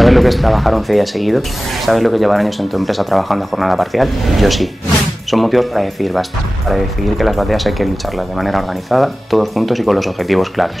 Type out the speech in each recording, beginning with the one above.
¿Sabes lo que es trabajar 11 días seguidos? ¿Sabes lo que llevar años en tu empresa trabajando a jornada parcial? Yo sí. Son motivos para decidir basta, para decidir que las batallas hay que lucharlas de manera organizada, todos juntos y con los objetivos claros.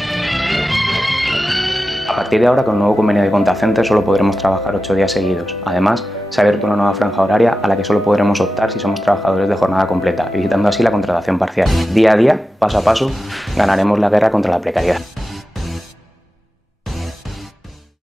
A partir de ahora, con el nuevo convenio de Contact Center, solo podremos trabajar 8 días seguidos. Además, se ha abierto una nueva franja horaria a la que solo podremos optar si somos trabajadores de jornada completa, evitando así la contratación parcial. Día a día, paso a paso, ganaremos la guerra contra la precariedad.